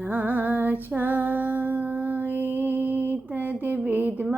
नाचायेतद्विद्म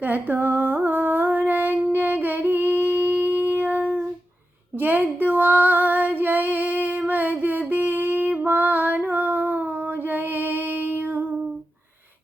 कतोरन्यगरीय। यद्वा जयेमद्दीवानो जयेयु।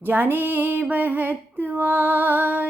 जाने बहत्वा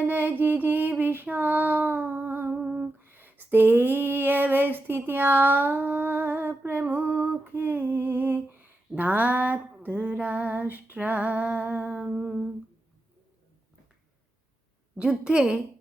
न जिजीविषाम्। स्तेयवस्थित्या प्रमुखे ধাতরাষ্ট্রা যুদ্ধে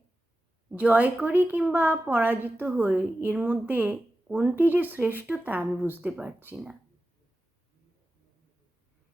জয় করি কিংবা পরাজিত হই এর মধ্যে কোনটি যে শ্রেষ্ঠ তা আমি বুঝতে পারছি না।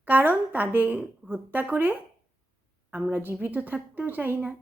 কারণ তাদের হত্যা করে আমরা জীবিত থাকতেও চাই না।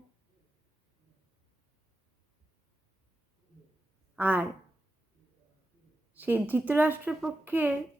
আর সেই ধৃতরাষ্ট্রের পক্ষের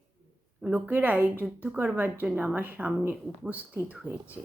লোকেরাই যুদ্ধ করবার জন্য আমার সামনে উপস্থিত হয়েছে।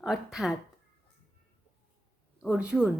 অর্থাৎ অর্জুন,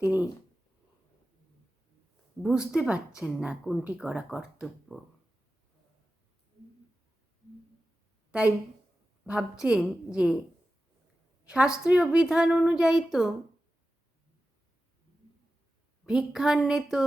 তিনি বুঝতে পারছেন না কোনটি করা কর্তব্য। তাই ভাবছেন যে শাস্ত্রীয় বিধান অনুযায়ী তো ভিক্ষান্নে তো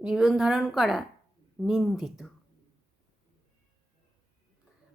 জীবন ধারণ করা নিন্দিত।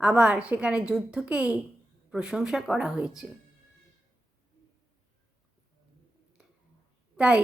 আবার সেখানে যুদ্ধকেই প্রশংসা করা হয়েছে। তাই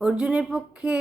অর্জুনের পক্ষে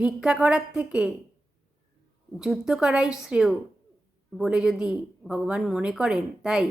ভিক্ষা করার থেকে যুদ্ধ করাই শ্রেয় বলে যদি ভগবান মনে করেন, তাই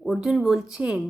অর্জুন বলছেন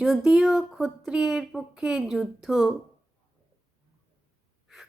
যদিও ক্ষত্রিয়ের পক্ষে যুদ্ধ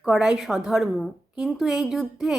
করাই স্বধর্ম, কিন্তু এই যুদ্ধে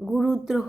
গুরুদ্রোহ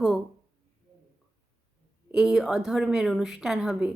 এই অধর্মের অনুষ্ঠান হবে।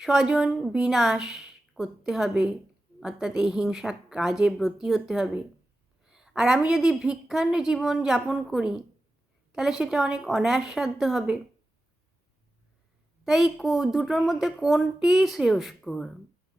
স্বজন বিনাশ করতে হবে, অর্থাৎ এই হিংসা কাজে ব্রতী হতে হবে। আর আমি যদি ভিক্ষান্ন জীবন যাপন করি, তাহলে সেটা অনেক অনায়াসাধ্য হবে। তাই দুটোর মধ্যে কোনটি শ্রেয়স্কর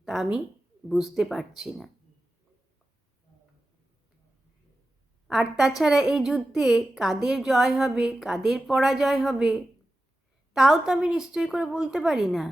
তা আমি বুঝতে পারছি না। আর তাছাড়া এই যুদ্ধে কাদের জয় হবে, কাদের পরাজয় হবে, তাও তো আমি নিশ্চয় করে বলতে পারি না।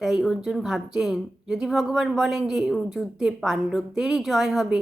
তাই অর্জুন ভাবছেন, যদি ভগবান বলেন যে যুদ্ধে পাণ্ডবদেরই জয় হবে,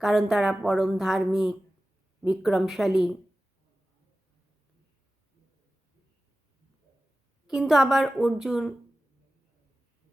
কারণ তারা পরম ধার্মিক, বিক্রমশালী কিন্তু আবার অর্জুন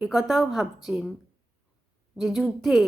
একথাও ভাবছেন যে যুদ্ধে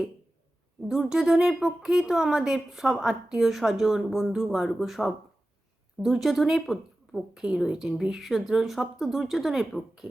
দুর্যোধনের পক্ষেই তো আমাদের সব আত্মীয় স্বজন, বন্ধুবর্গ সব দুর্যোধনের পক্ষেই রয়েছেন বিশ্বদ্রোণ সব তো দুর্যোধনের পক্ষে।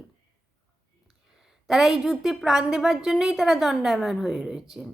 তারা এই যুদ্ধে প্রাণ দেবার জন্যই তারা দণ্ডায়মান হয়ে রয়েছেন।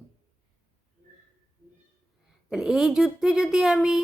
তাহলে এই যুদ্ধে যদি আমি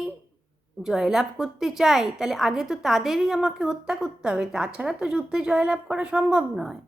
জয়লাভ করতে চাই তাহলে আগে তো তাদেরই আমাকে হত্যা করতে হবে, তাছাড়া তো যুদ্ধে জয়লাভ করা সম্ভব নয়।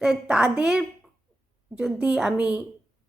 তাই তাদের যদি আমি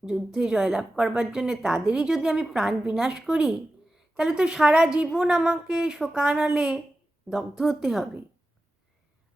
যুদ্ধে জয়লাভ করবার জন্য তাদেরই যদি আমি প্রাণ বিনাশ করি, তাহলে তো সারা জীবন আমাকে শোকানালে দগ্ধ হতে হবে।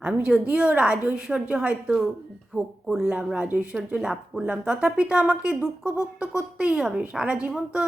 আমি যদিও রাজৈশ্বর্য হয়তো ভোগ করলাম রাজৈশ্বর্য লাভ করলাম, তথাপি তো আমাকে দুঃখ ভোগ তো করতেই হবে। সারা জীবন তো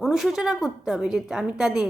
অনুশোচনা করতে হবে যে আমি তাদের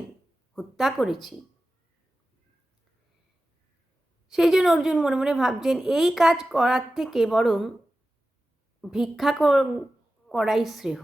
হত্যা করেছি। সেই জন্য অর্জুন মনে মনে ভাবছেন, এই কাজ করার থেকে বরং ভিক্ষা করাই শ্রেহ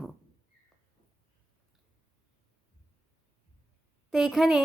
তো এখানে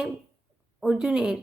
অর্জুনের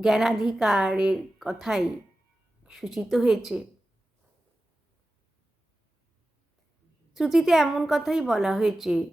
জ্ঞানাধিকারের কথাই সূচিত হয়েছে। শ্রুতিতে এমন কথাই বলা হয়েছে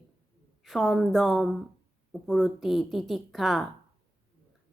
সমদম উপরতি, তিতিক্ষা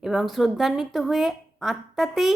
এবং শ্রদ্ধান্বিত হয়ে আত্মাতেই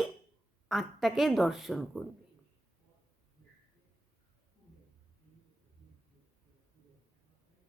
আত্মাকে দর্শন করবে।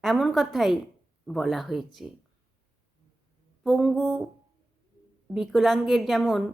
এমন কথাই বলা হয়েছে। পঙ্গু বিকলাঙ্গের যেমন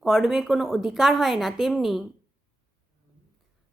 কর্মে কোনো অধিকার হয় না, তেমনি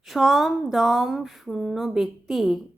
সম দম শূন্য ব্যক্তির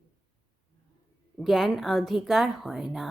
জ্ঞান অধিকার হয় না।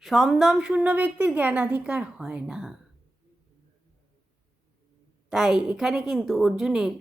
সমদম শূন্য ব্যক্তির জ্ঞানাধিকার হয় না। তাই এখানে কিন্তু অর্জুনের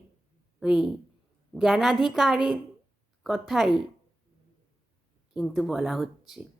ওই জ্ঞানাধিকারের কথাই কিন্তু বলা হচ্ছে।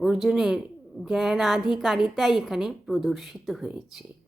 অর্জুনের জ্ঞানাধিকারিতাই এখানে প্রদর্শিত হয়েছে।